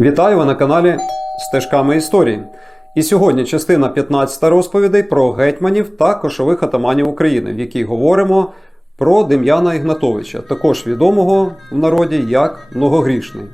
Вітаю ви на каналі Стежками історії. І сьогодні частина 15 розповідей про гетьманів та кошових атаманів України, в якій говоримо про Дем'яна Ігнатовича, також відомого в народі як Многогрішний.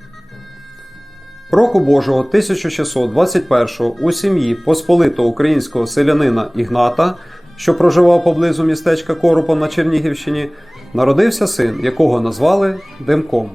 Року Божого 1621 у сім'ї посполитого українського селянина Ігната, що проживав поблизу містечка Коропа на Чернігівщині, народився син, якого назвали Демком.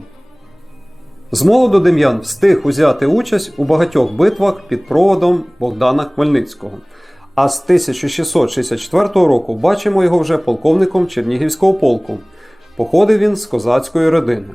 З молоду Дем'ян встиг узяти участь у багатьох битвах під проводом Богдана Хмельницького. А з 1664 року бачимо його вже полковником Чернігівського полку. Походив він з козацької родини.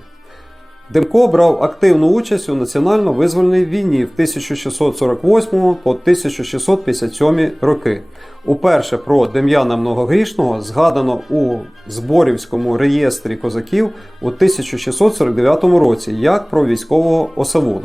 Демко брав активну участь у національно-визвольній війні в 1648 по 1657 роки. Уперше про Дем'яна Многогрішного згадано у Зборівському реєстрі козаків у 1649 році як про військового осавула.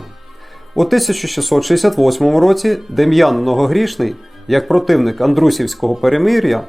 У 1668 році Дем'ян Многогрішний, як противник Андрусівського перемир'я,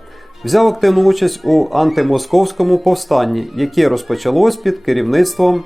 взяв активну участь у антимосковському повстанні, яке розпочалось під керівництвом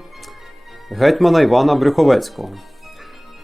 гетьмана Івана Брюховецького.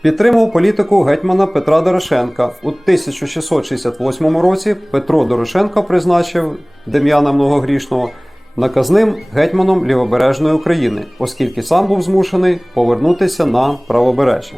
Підтримав політику гетьмана Петра Дорошенка. У 1668 році Петро Дорошенко призначив Дем'яна Многогрішного наказним гетьманом Лівобережної України, оскільки сам був змушений повернутися на правобережжя.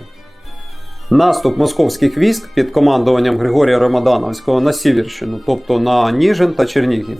Наступ московських військ під командуванням Григорія Ромадановського на Сіверщину, тобто на Ніжин та Чернігів.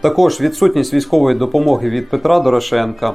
Також відсутність військової допомоги від Петра Дорошенка,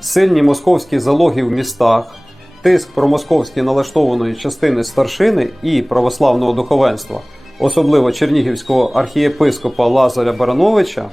сильні московські залоги в містах, тиск промосковські налаштованої частини старшини і православного духовенства, особливо чернігівського архієпископа Лазаря Барановича,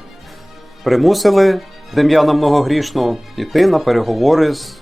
примусили Дем'яна Многогрішного піти на переговори з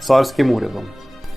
царським урядом.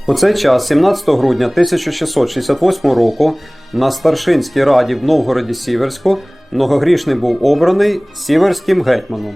У цей час, 17 грудня 1668 року, на старшинській раді в Новгороді Сіверську Многогрішний був обраний сіверським гетьманом.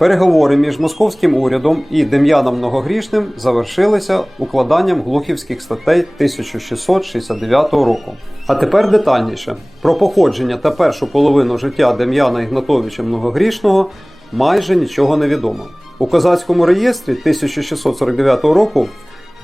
Переговори між московським урядом і Дем'яном Многогрішним завершилися укладанням глухівських статей 1669 року. А тепер детальніше про походження та першу половину життя Дем'яна Ігнатовича Многогрішного майже нічого не відомо. У козацькому реєстрі 1649 року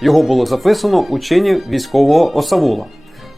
його було записано у чині військового осавула.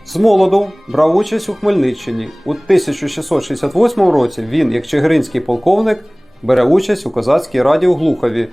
З молоду брав участь у Хмельниччині. У 1668 році він, як чигиринський полковник, бере участь у козацькій раді у Глухові,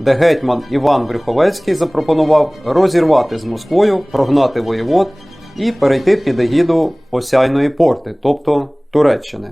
де гетьман Іван Брюховецький запропонував розірвати з Москвою, прогнати воєвод і перейти під егіду Осяйної порти, тобто Туреччини.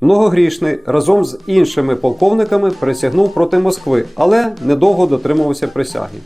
Многогрішний разом з іншими полковниками присягнув проти Москви, але недовго дотримувався присяги.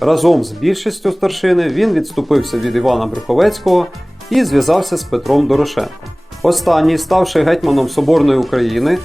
Разом з більшістю старшини він відступився від Івана Брюховецького і зв'язався з Петром Дорошенком. Останній, ставши гетьманом Соборної України,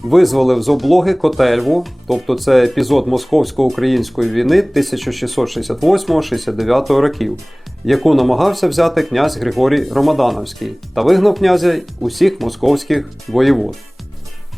визволив з облоги Котельву, тобто це епізод Московсько-української війни 1668-69 років, яку намагався взяти князь Григорій Ромадановський та вигнав князя усіх московських воєвод.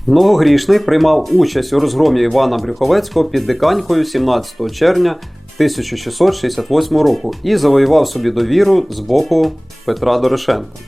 Многогрішний приймав участь у розгромі Івана Брюховецького під Диканькою 17 червня 1668 року і завоював собі довіру з боку Петра Дорошенка.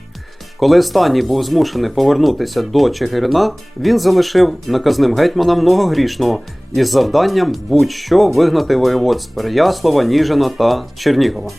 Коли останній був змушений повернутися до Чигирина, він залишив наказним гетьманом Многогрішного із завданням будь-що вигнати воєвод з Переяслава, Ніжина та Чернігова.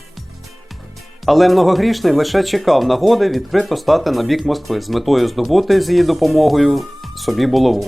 Але Многогрішний лише чекав нагоди відкрито стати на бік Москви з метою здобути з її допомогою собі булаву.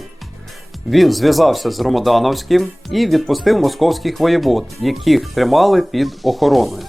Він зв'язався з Ромодановським і відпустив московських воєвод, яких тримали під охороною.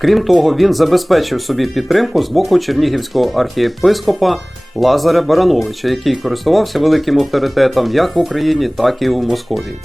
Крім того, він забезпечив собі підтримку з боку чернігівського архієпископа Лазаря Барановича, який користувався великим авторитетом як в Україні, так і у Московії.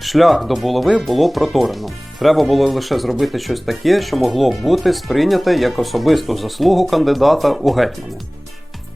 Шлях до булави було проторено. Треба було лише зробити щось таке, що могло бути сприйняте як особисту заслугу кандидата у гетьмани.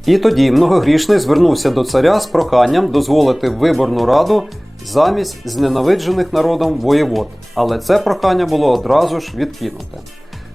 І тоді многогрішний звернувся до царя з проханням дозволити виборну раду замість зненавиджених народом воєвод, але це прохання було одразу ж відкинуте.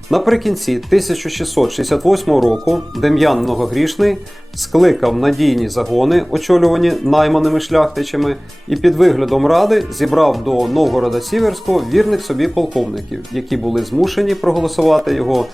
Наприкінці 1668 року Дем'ян Многогрішний скликав надійні загони, очолювані найманими шляхтичами, і під виглядом ради зібрав до Новгорода Сіверського вірних собі полковників, які були змушені проголосувати його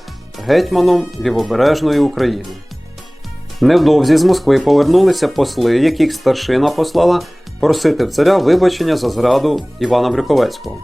гетьманом Лівобережної України. Невдовзі з Москви повернулися посли, яких старшина послала просити в царя вибачення за зраду Івана Брюковецького.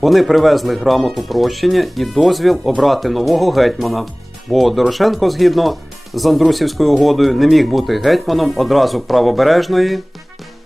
Вони привезли грамоту прощення і дозвіл обрати нового гетьмана, бо Дорошенко, згідно з Андрусівською угодою, не міг бути гетьманом одразу правобережної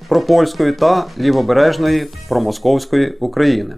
пропольської та лівобережної промосковської України.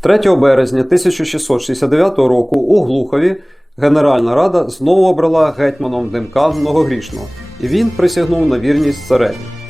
3 березня 1669 року у Глухові Генеральна Рада знову обрала гетьманом Демка Многогрішного, і він присягнув на вірність цареві.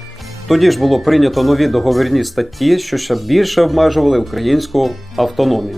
Тоді ж було прийнято нові договірні статті, що ще більше обмежували українську автономію.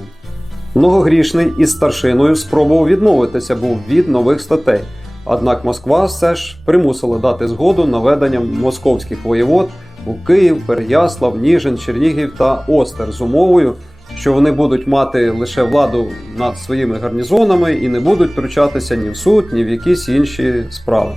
Многогрішний із старшиною спробував відмовитися був від нових статей. Однак Москва все ж примусила дати згоду на ведення московських воєвод у Київ, Переяслав, Ніжин, Чернігів та Остер з умовою, що вони будуть мати лише владу над своїми гарнізонами і не будуть втручатися ні в суд, ні в якісь інші справи.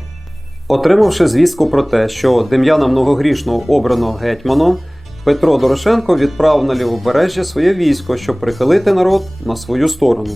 Отримавши звістку про те, що Дем'яна Многогрішного обрано гетьманом, Петро Дорошенко відправив на лівобережжя своє військо, щоб прихилити народ на свою сторону.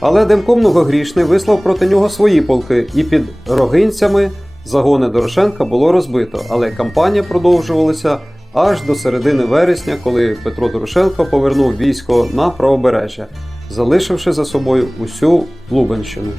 Але Демко Многогрішний вислав проти нього свої полки, і під рогинцями загони Дорошенка було розбито, але кампанія продовжувалася аж до середини вересня, коли Петро Дорошенко повернув військо на правобережжя, залишивши за собою усю Лубенщину.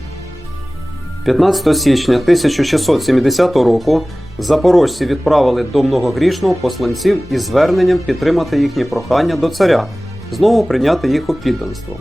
15 січня 1670 року запорожці відправили до многогрішного посланців із зверненням підтримати їхні прохання до царя, знову прийняти їх у підданство.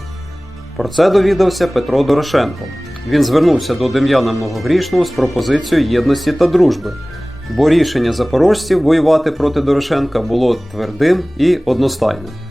Про це довідався Петро Дорошенко. Він звернувся до Дем'яна Многогрішного з пропозицією єдності та дружби, бо рішення запорожців воювати проти Дорошенка було твердим і одностайним.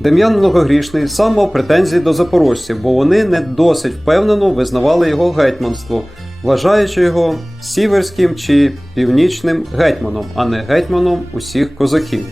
Дем'ян Многогрішний сам мав претензії до запорожців, бо вони не досить впевнено визнавали його гетьманство, вважаючи його сіверським чи північним гетьманом, а не гетьманом усіх козаків.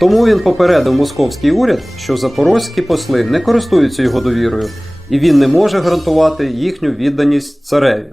Тому він попередив московський уряд, що запорозькі посли не користуються його довірою, і він не може гарантувати їхню відданість цареві.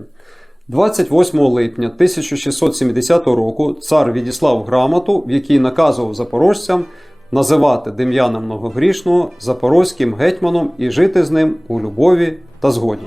28 липня 1670 року цар відіслав грамоту, в якій наказував запорожцям називати Дем'яна Многогрішного запорозьким гетьманом і жити з ним у любові та згоді.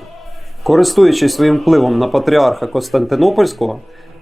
Користуючись своїм впливом на патріарха Константинопольського,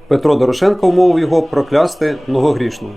Петро Дорошенко вмовив його проклясти многогрішного.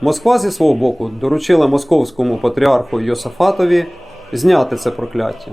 Москва зі свого боку доручила московському патріарху Йосафатові зняти це прокляття.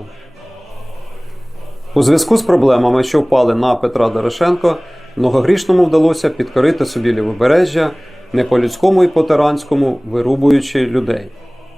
У зв'язку з проблемами, що впали на Петра Дорошенко, многогрішному вдалося підкорити собі лівобережжя не по людському і по тиранському, вирубуючи людей.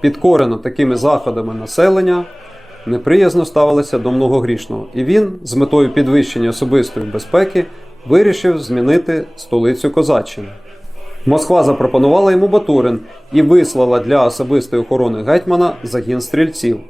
Підкорено такими заходами населення неприязно ставилося до многогрішного, і він, з метою підвищення особистої безпеки, вирішив змінити столицю Козаччини. Москва запропонувала йому Батурин і вислала для особистої охорони гетьмана загін стрільців.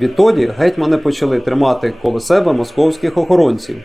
Відтоді гетьмани почали тримати коло себе московських охоронців,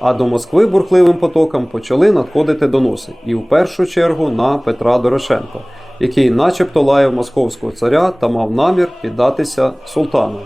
а до Москви бурхливим потоком почали надходити доноси, і в першу чергу на Петра Дорошенко, який начебто лаяв московського царя та мав намір піддатися султанові.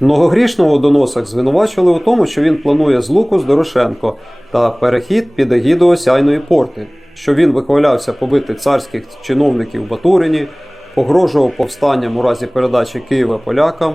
Многогрішного у доносах звинувачували у тому, що він планує злуку з Дорошенко та перехід під егіду Осяйної порти, що він вихвалявся побити царських чиновників Батурині, погрожував повстанням у разі передачі Києва полякам.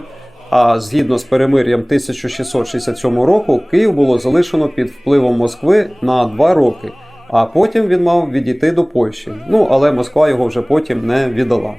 А згідно з перемир'ям 1667 року, Київ було залишено під впливом Москви на два роки, а потім він мав відійти до Польщі. Ну але Москва його вже потім не віддала.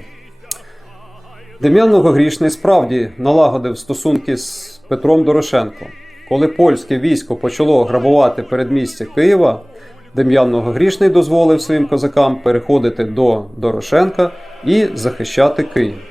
Дем'ян Многогрішний справді налагодив стосунки з Петром Дорошенко. Коли польське військо почало грабувати передмістя Києва, Дем'ян Многогрішний дозволив своїм козакам переходити до Дорошенка і захищати Київ.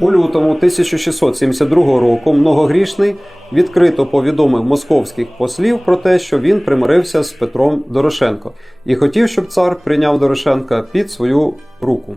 У лютому 1672 року многогрішний відкрито повідомив московських послів про те, що він примирився з Петром Дорошенко і хотів, щоб цар прийняв Дорошенка під свою руку.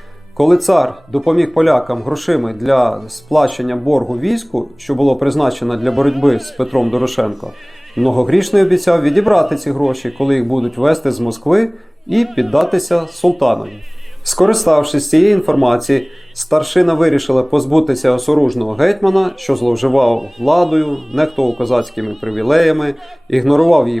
Коли цар допоміг полякам грошима для сплачення боргу війську, що було призначено для боротьби з Петром Дорошенко, многогрішний обіцяв відібрати ці гроші, коли їх будуть вести з Москви, і піддатися султанові. Скориставшись цією інформацією, старшина вирішила позбутися осоружного гетьмана, що зловживав владою, нехтував козацькими привілеями, ігнорував її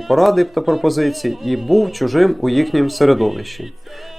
поради та пропозиції і був чужим у їхнім середовищі.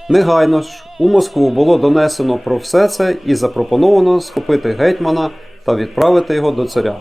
Негайно ж у Москву було донесено про все це і запропоновано схопити гетьмана та відправити його до царя.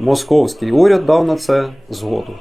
Московський уряд дав на це згоду.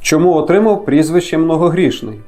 Чому отримав прізвище многогрішний?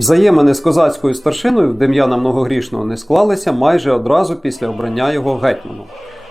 Взаємини з козацькою старшиною в Дем'яна Многогрішного не склалися майже одразу після обрання його гетьманом.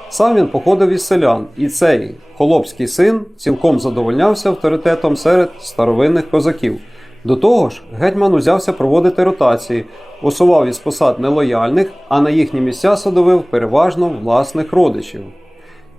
Сам він походив із селян, і цей холопський син цілком задовольнявся авторитетом серед старовинних козаків. До того ж, гетьман узявся проводити ротації, усував із посад нелояльних, а на їхні місця садовив переважно власних родичів.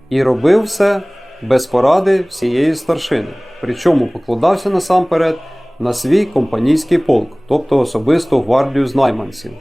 І робив все без поради всієї старшини, причому покладався насамперед на свій компанійський полк, тобто особисту гвардію знайманців.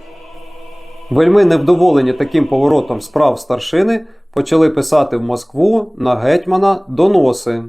Вельми невдоволені таким поворотом справ старшини почали писати в Москву на гетьмана доноси.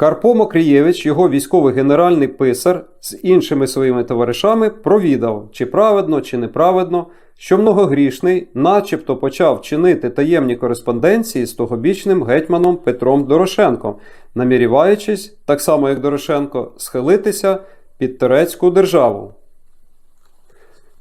Карпо Мокрієвич, його військовий генеральний писар, з іншими своїми товаришами провідав, чи праведно, чи неправедно, що многогрішний, начебто почав чинити таємні кореспонденції з тогобічним гетьманом Петром Дорошенком, наміріваючись, так само як Дорошенко, схилитися під турецьку державу.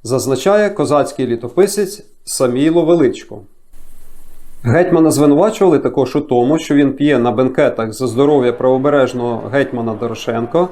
Зазначає козацький літописець Саміло Величко. Гетьмана звинувачували також у тому, що він п'є на бенкетах за здоров'я правобережного гетьмана Дорошенко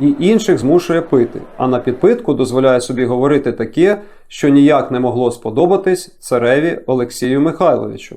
і інших змушує пити, а на підпитку дозволяє собі говорити таке, що ніяк не могло сподобатись цареві Олексію Михайловичу.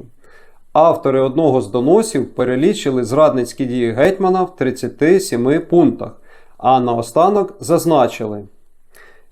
Автори одного з доносів перелічили зрадницькі дії гетьмана в 37 пунктах, а наостанок зазначили.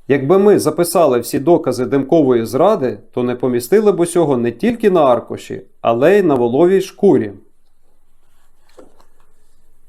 Якби ми записали всі докази димкової зради, то не помістили б усього не тільки на аркуші, але й на воловій шкурі.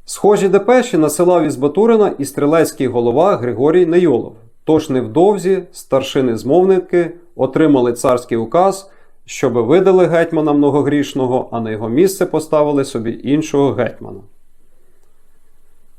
Схожі депеші насилав із Батурина і стрілецький голова Григорій Нейолов. Тож невдовзі старшини-змовники отримали царський указ, щоб видали гетьмана многогрішного, а на його місце поставили собі іншого гетьмана.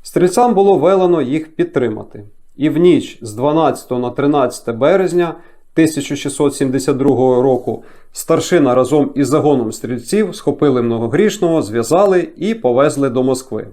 Стрільцям було велено їх підтримати. І в ніч з 12 на 13 березня 1672 року старшина разом із загоном стрільців схопили многогрішного, зв'язали і повезли до Москви.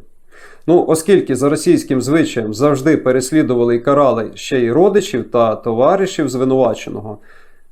Ну, оскільки за російським звичаєм завжди переслідували і карали ще й родичів та товаришів звинуваченого,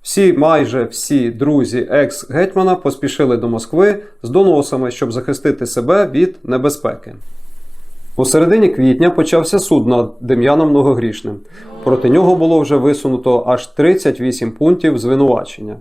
всі майже всі друзі екс-гетьмана поспішили до Москви з доносами, щоб захистити себе від небезпеки. У середині квітня почався суд над Дем'яном Многогрішним. Проти нього було вже висунуто аж 38 пунктів звинувачення.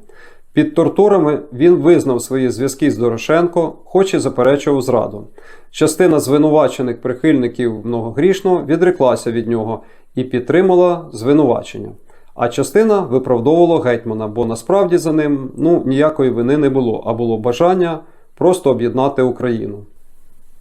Під тортурами він визнав свої зв'язки з Дорошенко, хоч і заперечував зраду. Частина звинувачених прихильників многогрішного відреклася від нього і підтримала звинувачення. А частина виправдовувала гетьмана, бо насправді за ним ну, ніякої вини не було, а було бажання просто об'єднати Україну.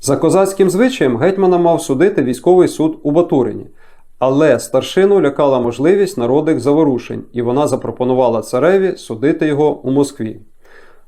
За козацьким звичаєм гетьмана мав судити військовий суд у Батурині, але старшину лякала можливість народних заворушень, і вона запропонувала цареві судити його у Москві.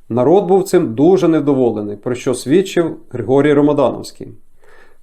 Народ був цим дуже невдоволений, про що свідчив Григорій Ромадановський.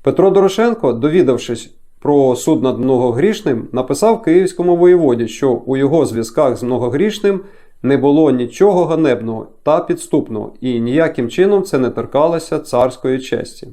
Петро Дорошенко, довідавшись про суд над многогрішним, написав київському воєводі, що у його зв'язках з многогрішним не було нічого ганебного та підступного, і ніяким чином це не торкалося царської честі.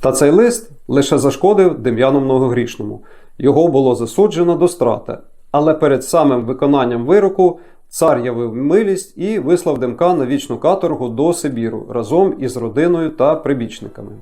Та цей лист лише зашкодив Дем'яну Многогрішному. Його було засуджено до страти, але перед самим виконанням вироку цар явив милість і вислав Демка на вічну каторгу до Сибіру разом із родиною та прибічниками.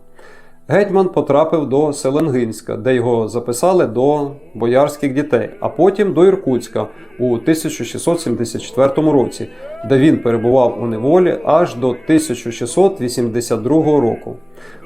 Гетьман потрапив до Селенгинська, де його записали до боярських дітей, а потім до Іркутська у 1674 році, де він перебував у неволі аж до 1682 року.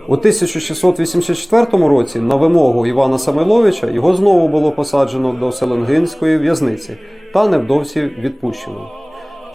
У 1684 році, на вимогу Івана Самойловича, його знову було посаджено до Селенгинської в'язниці та невдовзі відпущено.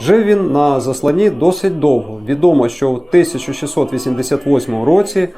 Жив він на засланні досить довго. Відомо, що в 1688 році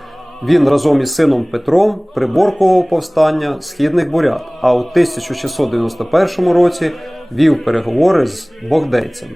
він разом із сином Петром приборкував повстання східних бурят, а у 1691 році вів переговори з богдейцями.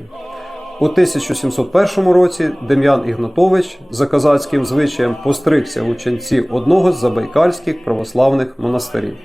У 1701 році Дем'ян Ігнатович за козацьким звичаєм постригся у ченці одного з забайкальських православних монастирів.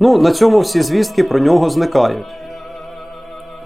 Ну, на цьому всі звістки про нього зникають.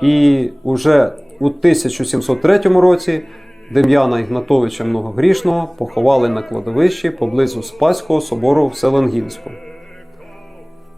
І уже у 1703 році Дем'яна Ігнатовича Многогрішного поховали на кладовищі поблизу Спаського собору в Селенгінську.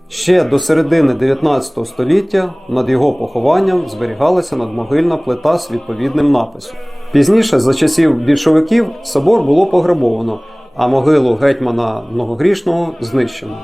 Ще до середини 19 століття над його похованням зберігалася надмогильна плита з відповідним написом. Пізніше, за часів більшовиків, собор було пограбовано, а могилу гетьмана Многогрішного знищено.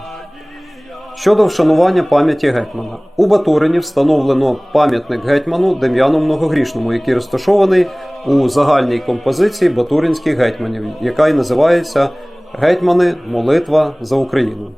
Щодо вшанування пам'яті гетьмана, у Батурині встановлено пам'ятник гетьману Дем'яну Многогрішному, який розташований у загальній композиції батуринських гетьманів, яка і називається Гетьмани, Молитва за Україну.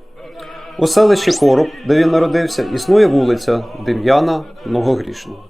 У селищі Короб, де він народився, існує вулиця Дем'яна Многогрішного.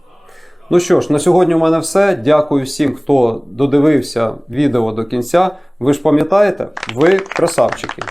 Ну що ж, на сьогодні у мене все. Дякую всім, хто додивився відео до кінця. Ви ж пам'ятаєте, ви красавчики.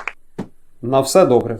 На все добре.